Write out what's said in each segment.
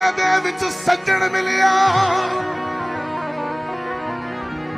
ਦੇ ਵਿੱਚ ਸੱਜਣ ਮਿਲਿਆ।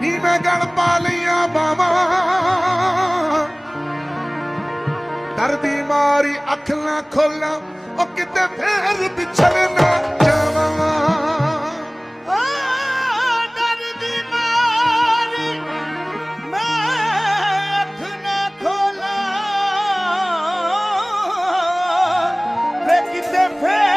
ਨੀ ਮੈਂ ਗਲ ਪਾ ਲਈਆਂ ਬਾਵਾਂ ਡਰਦੀ ਮਾਰੀ ਅੱਖ ਨਾ ਖੋਲਾਂ, ਉਹ ਕਿਤੇ ਫੇਰ ਵਿਛੜ ਨਾ ਜਾਵਾਂ।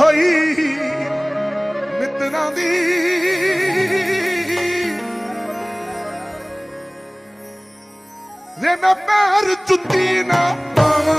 ਹੋਈ ਮਿੱਤਰਾਂ ਦੀ। ਵੇ ਮੈਂ ਪੈਰ ਜੁੱਤੀ ਨਾ ਪਾਵਾਂ।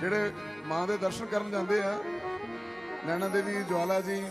ਜਿਹੜੇ ਮਾਂ ਦੇ ਦਰਸ਼ਨ ਕਰਨ ਜਾਂਦੇ ਆ, ਨੈਣਾ ਦੇਵੀ, ਜਵਾਲਾ ਜੀ,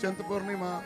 ਚਿੰਤਪੁਰਨੀ ਮਾਂ,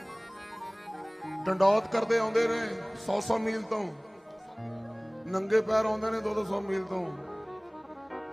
ਡੰਡੌਤ ਕਰਦੇ ਆਉਂਦੇ ਨੇ 100-100 ਮੀਲ ਤੋਂ। ਨੰਗੇ ਪੈਰ ਆਉਂਦੇ ਨੇ 200 ਮੀਲ ਤੋਂ।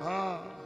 ਹਾਂ।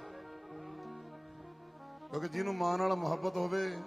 ਕਿਉਂਕਿ ਜਿਹਨੂੰ ਮਾਂ ਨਾਲ ਮੁਹੱਬਤ ਹੋਵੇ,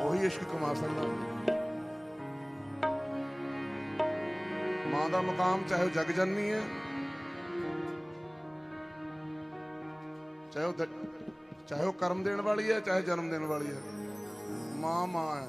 ਉਹੀ ਇਸ਼ਕ ਕਮਾ ਸਕਦਾ। ਮਾਂ ਦਾ ਮਕਾਮ ਚਾਹੇ ਉਹ ਜਗ ਜਨਨੀ ਹੈ, ਚਾਹੇ ਉਹ ਚਾਹੇ ਉਹ ਕਰਮ ਦੇਣ ਵਾਲੀ ਹੈ, ਚਾਹੇ ਜਨਮ ਦੇਣ ਵਾਲੀ ਹੈ। ਮਾਂ ਮਾਂ ਹੈ।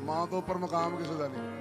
ਮਾਂ ਤੋਂ ਉੱਪਰ ਮਕਾਮ ਕਿਸੇ ਦਾ ਨਹੀਂ।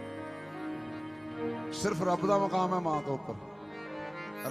ਸਿਰਫ ਰੱਬ ਦਾ ਮਕਾਮ ਹੈ ਮਾਂ ਤੋਂ ਉੱਪਰ।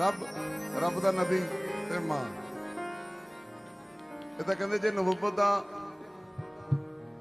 ਰੱਬ ਰੱਬ ਦਾ ਨਬੀ ਤੇ ਮਾਂ। ਇਹ ਤਾਂ ਕਹਿੰਦੇ ਜੇ ਨਬੂਵਤ ਦਾ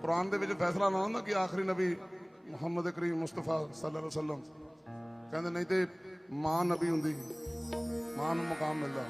ਕੁਰਾਨ ਦੇ ਵਿੱਚ ਫੈਸਲਾ ਨਾ ਹੁੰਦਾ ਕਿ ਆਖਰੀ ਨਬੀ ਮੁਹੰਮਦ ਕਰੀਮ ਮੁਸਤਫਾ ਸੱਲੱਲਾਹੁ ਅਲੈਹਿ ਵਸੱਲਮ। ਕਹਿੰਦੇ ਨਹੀਂ ਤੇ ਮਾਂ ਨਬੀ ਹੁੰਦੀ, ਮਾਂ ਨੂੰ ਮਕਾਮ ਮਿਲਦਾ।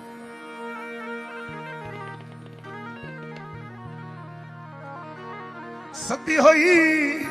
ਸੱਦੀ ਹੋਈ,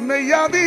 ਨਈਆਂ ਦੀ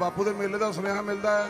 ਬਾਪੂ ਦੇ ਮੇਲੇ ਦਾ ਸੁਨੇਹਾ ਮਿਲਦਾ ਹੈ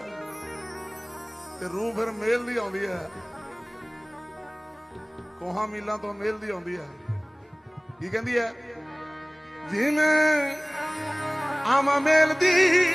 ਤੇ ਰੂਹ ਫਿਰ ਮੇਲ ਦੀ ਆਉਂਦੀ ਹੈ। ਕੋਹਾਂ ਮੀਲਾਂ ਤੋਂ ਮੇਲ ਦੀ ਆਉਂਦੀ ਹੈ। ਕੀ ਕਹਿੰਦੀ ਹੈ? ਜਿਵੇਂ ਆਵਾਂ ਮੇਲ ਦੀ,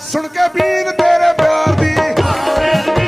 ਸੁਣ ਕੇ ਬੀਨ ਤੇਰੇ ਪਿਆਰ ਦੀ। ਜਿਵੇਂ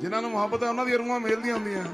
ਜਿਨ੍ਹਾਂ ਨੂੰ ਮੁਹੱਬਤ ਹੈ, ਉਹਨਾਂ ਦੀਆਂ ਰੂਹਾਂ ਮੇਲਦੀਆਂ ਹੁੰਦੀਆਂ।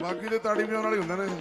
ਬਾਕੀ ਦੇ ਤਾੜੀ ਵਜਾਉਣ ਵਾਲੇ ਹੁੰਦੇ ਨੇ।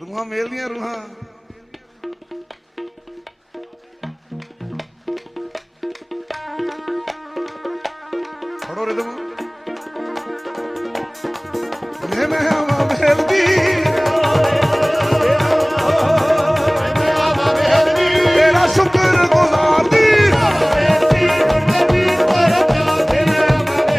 ਰੂਹਾਂ ਮੇਲਦੀਆਂ, ਰੂਹਾਂ।